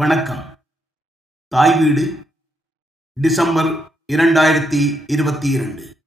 வணக்கம். தாய் வீடு டிசம்பர் இரண்டாயிரத்தி இருபத்தி இரண்டு.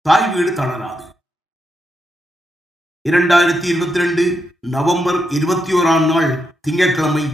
தாய் வீடு தளராது. இரண்டாயிரத்தி இருபத்தி ரெண்டு நவம்பர் இருபத்தி ஓராம் நாள் திங்கட்கிழமை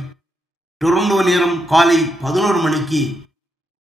டொரண்டோ நேரம் காலை பதினோரு மணிக்கு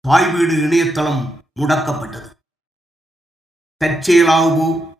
தாய் வீடு இணையதளம் முடக்கப்பட்டது. தற்செயலாகவோ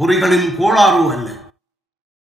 பொறிகளின் கோளாறோ அல்ல.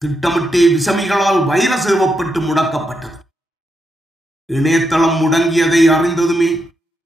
திட்டமிட்டே விசமிகளால் வைரஸ் ஏவப்பட்டு முடக்கப்பட்டது. இணையதளம் முடங்கியதை அறிந்ததுமே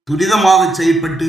துரிதமாக செயல்பட்டு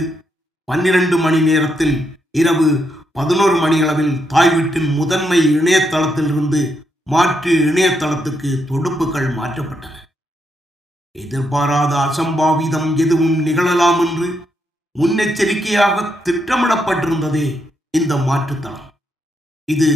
பன்னிரண்டு மணி நேரத்தில் இரவு பதினோரு மணியளவில் தாய் வீட்டின் முதன்மை இணையதளத்திலிருந்து மாற்று இணையதளத்துக்கு தொடுப்புகள் மாற்றப்பட்டன. எதிர்பாராத அசம்பாவிதம் எதுவும் நிகழலாம் என்று முன்னெச்சரிக்கையாக திட்டமிடப்பட்டிருந்ததே இந்த மாற்றுத்தளம். இது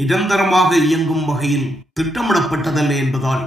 நிரந்தரமாக இயங்கும் வகையில் திட்டமிடப்பட்டதல்ல என்பதால்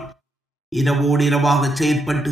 இரவோடு இரவாக செயற்பட்டு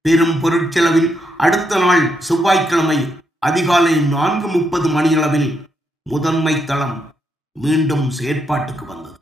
பெரும் பொருட்செலவில் அடுத்த நாள் செவ்வாய்க்கிழமை அதிகாலை நான்கு முப்பது மணியளவில் முதன்மை தளம் மீண்டும் செயற்பாட்டுக்கு வந்தது.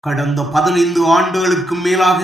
கடந்த பதினைந்து ஆண்டுகளுக்கும் மேலாக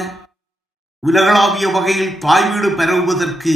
உலகளாவிய வகையில் தாய் வீடு பரவுவதற்கு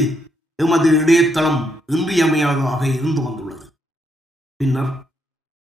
எமது இடையத்தளம் இன்றியமையாததாக இருந்து வந்துள்ளது. பின்னர்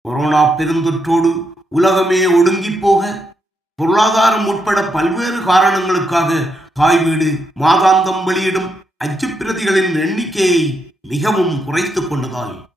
கொரோனா பெருந்தொற்றோடு உலகமே ஒடுங்கி போக பொருளாதாரம் உட்பட பல்வேறு காரணங்களுக்காக தாய் வீடு மாதாந்தம் வெளியிடும் அச்சுப்பிரதிகளின் எண்ணிக்கையை மிகவும் குறைத்துக் கொண்டதால்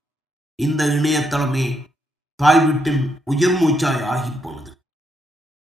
இந்த இணையதளமே தாய் வீட்டின் உயிர் மூச்சாய் ஆகிப் போனது.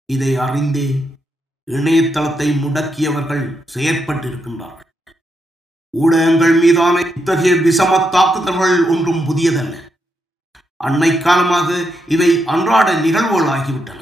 இதை அறிந்தே இணையதளத்தை முடக்கியவர்கள் செயற்பட்டிருக்கின்றார்கள். ஊடகங்கள் மீதான இத்தகைய விஷம தாக்குதல்கள் ஒன்றும் புதியதல்ல. அண்மை காலமாக இவை அன்றாட நிகழ்வுகள் ஆகிவிட்டன.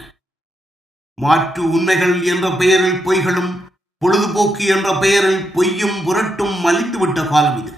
மாற்று உண்மைகள் என்ற பெயரில் பொய்களும் பொழுதுபோக்கு என்ற பெயரில் பொய்யும் புரட்டும் மலிந்துவிட்ட காலம் இது.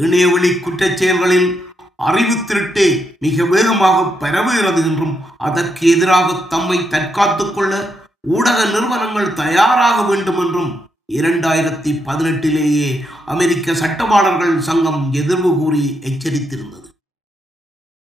இணையவெளி குற்றச் செயல்களில் அறிவு திருட்டே மிக வேகமாக பரவுகிறது என்றும் அதற்கு எதிராக தம்மை தற்காத்துக் கொள்ள ஊடக நிறுவனங்கள் தயாராக வேண்டும் என்றும் இரண்டாயிரத்தி பதினெட்டிலேயே அமெரிக்க சட்டவாளர்கள் சங்கம் எதிர்வு கூறி எச்சரித்திருந்தது.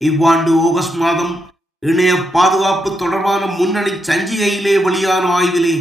இவ்வாண்டு ஆகஸ்ட் மாதம் இணைய பாதுகாப்பு தொடர்பான முன்னணி சஞ்சிகையிலே வெளியான ஆய்விலே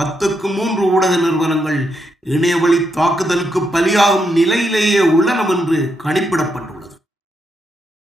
பத்துக்கு மூன்று ஊடக நிறுவனங்கள் இணையவழி தாக்குதலுக்கு பலியாகும் நிலையிலேயே உள்ளனம் என்று கணிப்பிடப்பட்டுள்ளது.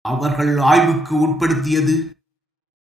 அவர்கள் ஆய்வுக்கு உட்படுத்தியது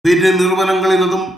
பெரு நிறுவனங்களினதும்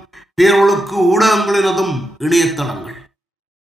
பேரொழுக்கு ஊடகங்களினதும் இணையதளங்கள்.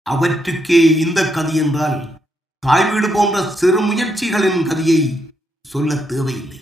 அவற்றுக்கே இந்த கதி என்றால் தாய் வீடு போன்ற சிறு முயற்சிகளின் கதியை சொல்ல தேவையில்லை.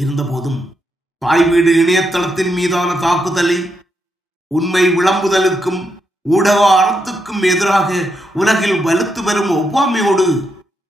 இருந்தபோதும் தாய் வீடு இணையதளத்தின் மீதான தாக்குதலை உண்மை விளம்புதலுக்கும் ஊடக அறத்துக்கும் எதிராக உலகில் வலுத்து வரும் ஒவ்வாமையோடு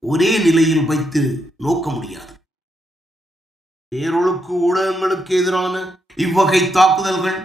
ஒரே நிலையில் வைத்து நோக்க முடியாது. பேரொழுக்கு ஊடகங்களுக்கு எதிரான இவ்வகை தாக்குதல்கள்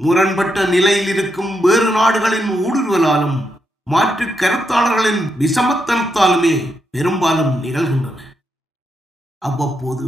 முரண்பட்ட நிலையில் இருக்கும் வேறு நாடுகளின் ஊடுருவலாலும் மாற்று கருத்தாளர்களின் விஷமத்தனத்தாலுமே பெரும்பாலும் நிகழ்கின்றன. அவ்வப்போது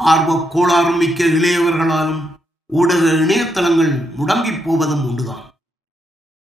ஆர்வக் கோளாறு மிக்க இளையவர்களாலும் ஊடக இணையதளங்கள் முடங்கி போவதும் உண்டுதான்.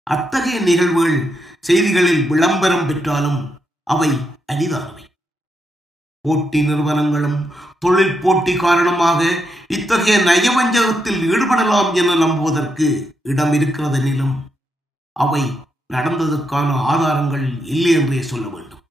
அத்தகைய நிகழ்வுகள் செய்திகளில் விளம்பரம் பெற்றாலும் அவை அரிதானவை. போட்டி நிறுவனங்களும் தொழில் போட்டி காரணமாக இத்தகைய நயவஞ்சகத்தில் ஈடுபடலாம் என நம்புவதற்கு இடம் இருக்கிறதெனிலும் அவை நடந்ததற்கான ஆதாரங்கள் இல்லை என்றே சொல்ல வேண்டும்.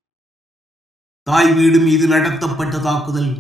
தாய் வீடு மீது நடத்தப்பட்ட தாக்குதல்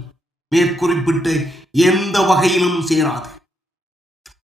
மேற்குறிப்பிட்டு எந்த வகையிலும் சேராது.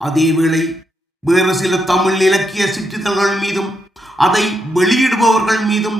அதேவேளை வேறு சில தமிழ் இலக்கிய சிற்றிதழ்கள் மீதும் அதை வெளியிடுபவர்கள் மீதும்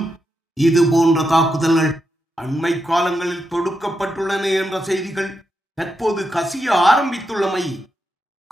இது போன்ற தாக்குதல்கள் அண்மை காலங்களில் தொடுக்கப்பட்டுள்ளன என்ற செய்திகள் தற்போது கசிய ஆரம்பித்துள்ளமை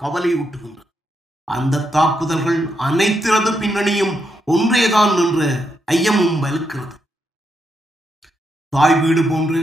கவலையூட்டுகின்றன அந்த தாக்குதல்கள் அனைத்திரது பின்னணியும் ஒன்றேதான் என்ற ஐயமும் வலுக்கிறது. தாய் வீடு போன்று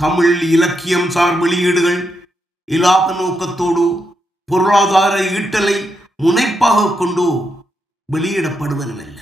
தமிழ் இலக்கியம் சார் வெளியீடுகள். இலாப நோக்கத்தோடு பொருளாதார ஈட்டலை முனைப்பாக கொண்டு வெளியிடப்படுவனவல்ல.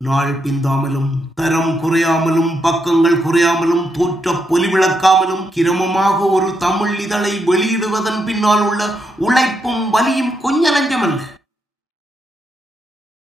நாள் பிந்தாமலும் தரம் குறையாமலும் பக்கங்கள் குறையாமலும் தோற்ற பொலிவிளக்காமலும் கிரமமாக ஒரு தமிழ் இதழை வெளியிடுவதன் பின்னால் உள்ள உழைப்பும் வலியும் கொஞ்ச நஞ்சமல்ல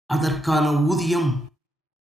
அதற்கான ஊதியம்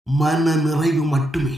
மன நிறைவு மட்டுமே.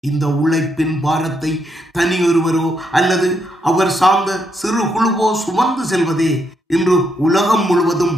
இந்த உழைப்பின் பாரத்தை தனியொருவரோ அல்லது அவர் சார்ந்த சிறு குழுவோ சுமந்து செல்வதே இன்று உலகம் முழுவதும்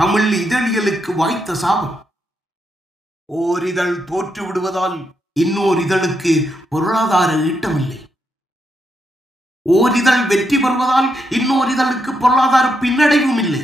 தமிழ் இதழியலுக்கு வாய்த்த சாபம். ஓர் இதழ் தோற்று விடுவதால் இன்னொரு இதழுக்கு பொருளாதார ஈட்டமில்லை. ஓர் இதழ் வெற்றி பெறுவதால் இன்னொரு இதழுக்கு பொருளாதார பின்னடைவும் இல்லை.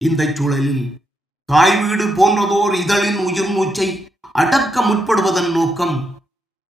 இந்த சூழலில் தாய் வீடு போன்றதோர் இதழின் உயிர் மூச்சை அடக்க முற்படுவதன் நோக்கம்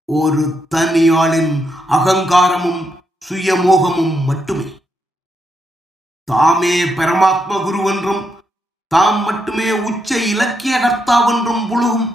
ஒரு தனியாளின் அகங்காரமும் சுயமோகமும் மட்டுமே. தாமே பரமாத்ம குருவென்றும் தாம் மட்டுமே உச்ச இலக்கிய கர்த்தாவென்றும் புழுகும்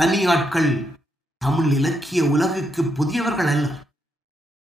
தனியாட்கள் தமிழ் இலக்கிய உலகுக்கு புதியவர்கள் அல்ல.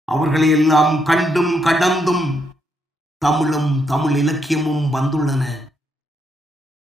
அவர்களை எல்லாம் கண்டும் கடந்தும் தமிழும் தமிழ் இலக்கியமும் வந்துள்ளன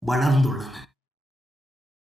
வளர்ந்துள்ளன.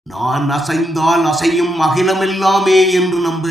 நான் அசைந்தால் அசையும் அகிலமெல்லாமே என்று நம்ப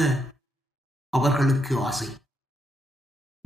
அவர்களுக்கு ஆசை.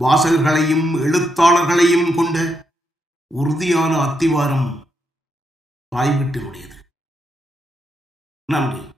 வாசகர்களையும் எழுத்தாளர்களையும் கொண்ட உறுதியான அத்திவாரம் தாய்வீட்டினுடையது. நன்றி.